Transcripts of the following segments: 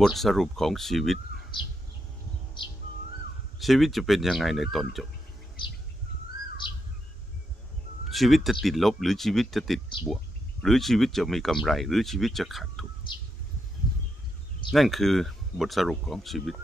บทสรุปของชีวิต ชีวิตจะเป็นยังไงในตอนจบ ชีวิตจะติดลบหรือชีวิตจะติดบวก หรือชีวิตจะมีกำไร หรือชีวิตจะขาดทุนนั่นคือบทสรุปของชีวิต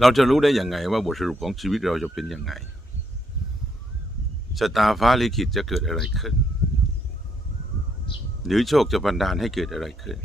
เราจะรู้ได้อยังไงว่าบทสรุปของชีวิตเราจะเป็นยังไงชะตาฟ้าลิขิตจะเกิดอะไรขึ้น หรือโชคจะบันดาลให้เกิดอะไรขึ้น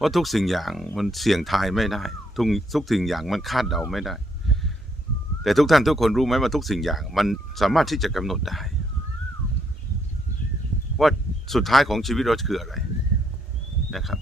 เพราะทุกสิ่งอย่างมันเสี่ยงทายไม่ได้ ทุกทุกสิ่งอย่างมันคาดเดาไม่ได้ แต่ทุกท่านทุกคนรู้ไหมว่าทุกสิ่งอย่าง มันสามารถที่จะกำหนดได้ ว่าสุดท้ายของชีวิตเราคืออะไรนะครับ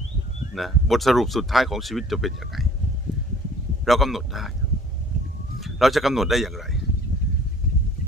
นะบทสรุปสุดท้ายของชีวิตจะเป็นยังไง เรากำหนดได้ เราจะกำหนดได้อย่างไร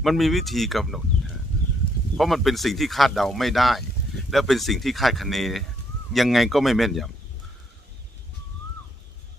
มันมีวิธีกำหนด เพราะมันเป็นสิ่งที่คาดเดาไม่ได้ และเป็นสิ่งที่คาดคะเนยังไงก็ไม่แม่นยำ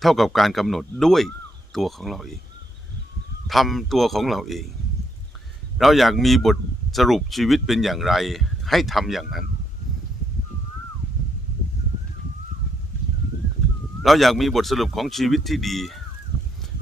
เท่ากับการกำหนดด้วยตัวของเราเองทำตัวของเราเอง เราอยากมีบทสรุปชีวิตเป็นอย่างไร ให้ทำอย่างนั้น เราอยากมีบทสรุปของชีวิตที่ดี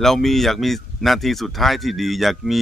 เรามีอยากมีนาทีสุดท้ายที่ดี อยากมี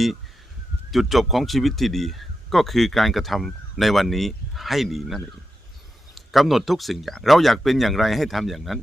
จุดจบของชีวิตที่ดี ก็คือการกระทำในวันนี้ให้ดีนั่นเองกำหนดทุกสิ่งอย่าง เราอยากเป็นอย่างไรให้ทำอย่างนั้น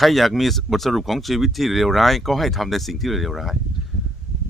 ใครอยากมีบทสรุปของชีวิตที่เลวร้าย ก็ให้ทำในสิ่งที่เลวร้าย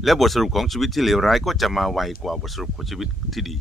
และบทสรุปของชีวิตที่เลวร้ายก็จะมาไวกว่าบทสรุปของชีวิตที่ดี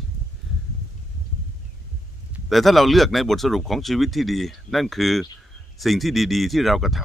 แต่ถ้าเราเลือกในบทสรุปของชีวิตที่ดี นั่นคือสิ่งที่ดีๆ ที่เรากระท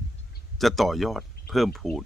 ำจะต่อยอดเพิ่มพูน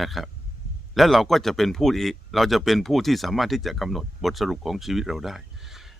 นะครับ และเราก็จะเป็นผู้อีกเราจะเป็นผู้ที่สามารถที่จะกำหนดบทสรุปของชีวิตเราได้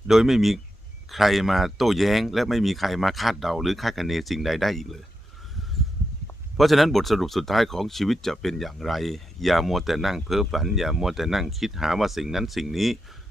โดยไม่มี ใครมาโต้แย้ง และไม่มีใครมาคาดเดา หรือคาดคะเนสิ่งใดได้อีกเลย เพราะฉะนั้นบทสรุปสุดท้ายของชีวิตจะเป็นอย่างไร อย่ามัวแต่นั่งเพ้อฝัน อย่ามัวแต่นั่งคิดหาว่าสิ่งนั้นสิ่งนี้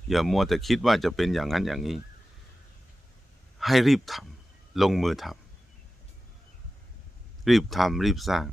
อย่ามัวแต่คิดว่าจะเป็นอย่างนั้นอย่างนี้ ให้รีบทำลงมือทำรีบทำรีบสร้าง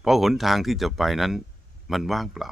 เพราะหนทางที่จะไปนั้นมันว่างเปล่า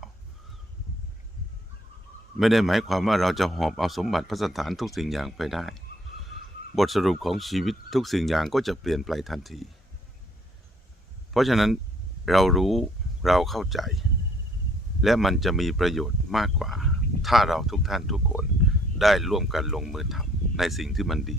ไม่ได้หมายความว่าเราจะหอบเอาสมบัติพระสถานทุกสิ่งอย่างไปได้ บทสรุปของชีวิตทุกสิ่งอย่างก็จะเปลี่ยนไปทันที เพราะฉะนั้นเรารู้เราเข้าใจ และมันจะมีประโยชน์มากกว่า ถ้าเราทุกท่านทุกคนได้ร่วมกันลงมือทำในสิ่งที่มันดี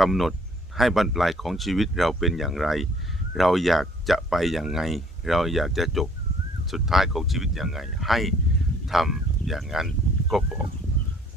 กำหนดให้บรรปลายของชีวิตเราเป็นอย่างไร เราอยากจะไปอย่างไง เราอยากจะจบสุดท้ายของชีวิตอย่างไง ให้ทำอย่างนั้น ก็พอ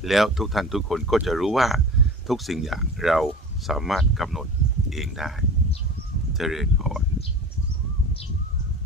แล้วทุกท่านทุกคนก็จะรู้ว่าทุกสิ่งอย่างเราสามารถกำหนดเองได้ เจริญพร